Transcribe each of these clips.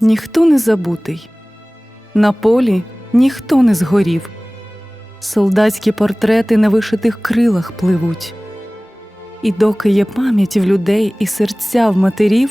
ніхто не забутий, на полі ніхто не згорів, солдатські портрети на вишитих крилах пливуть. І доки є пам'ять в людей і серця в матерів,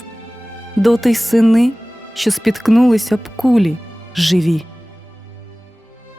доти й сини, що спіткнулись об кулі, живі.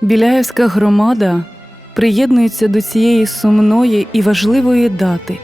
Біляєвська громада приєднується до цієї сумної і важливої дати,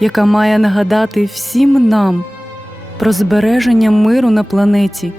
яка має нагадати всім нам про збереження миру на планеті.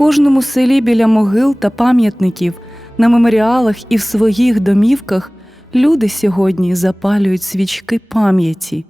Кожному селі біля могил та пам'ятників, на меморіалах і в своїх домівках люди сьогодні запалюють свічки пам'яті.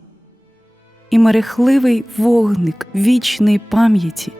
І мерехливий вогник вічної пам'яті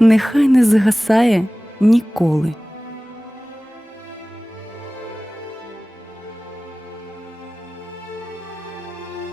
нехай не згасає ніколи.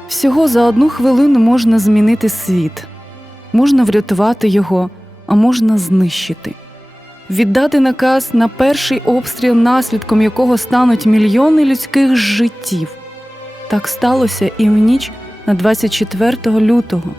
Всього за одну хвилину можна змінити світ, можна врятувати його, а можна знищити, віддати наказ на перший обстріл, наслідком якого стануть мільйони людських життів. Так сталося і в ніч на 24 лютого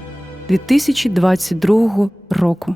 2022 року.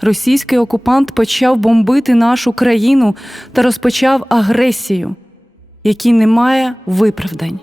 Російський окупант почав бомбити нашу країну та розпочав агресію, якій немає виправдань.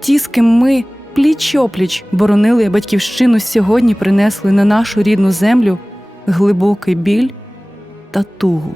Ті, з ким ми пліч-опліч боронили батьківщину, сьогодні принесли на нашу рідну землю глибокий біль та тугу.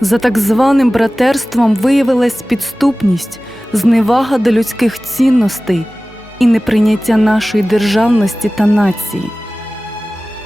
За так званим братерством виявилась підступність, зневага до людських цінностей і неприйняття нашої державності та нації,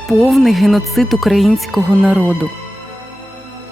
повний геноцид українського народу.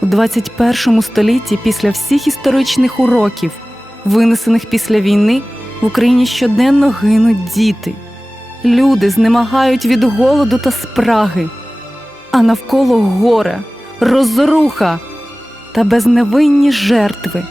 У 21 столітті, після всіх історичних уроків, винесених після війни, в Україні щоденно гинуть діти. Люди знемагають від голоду та спраги, а навколо горе, розруха та безневинні жертви.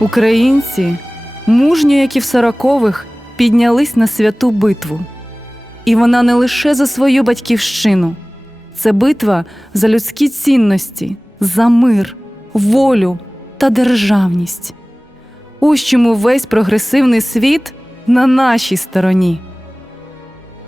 Українці, мужньо, як і в сорокових, піднялись на святу битву. І вона не лише за свою батьківщину, це битва за людські цінності, за мир, волю та державність. Ось чому весь прогресивний світ на нашій стороні.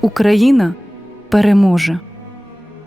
Україна переможе,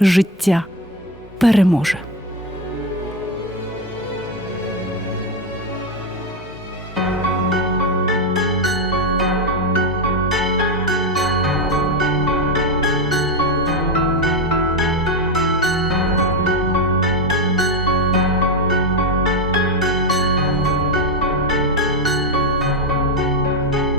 життя переможе.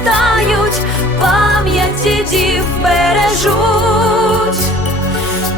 розцвітають, пам'ять дідів бережуть,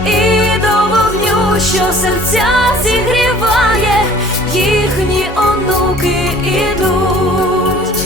і до вогню, що серця зігріває, їхні онуки ідуть.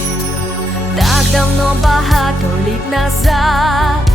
Так давно багато літ назад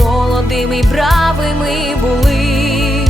молодими бравими були,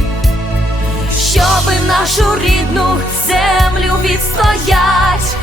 щоби нашу рідну землю відстоять,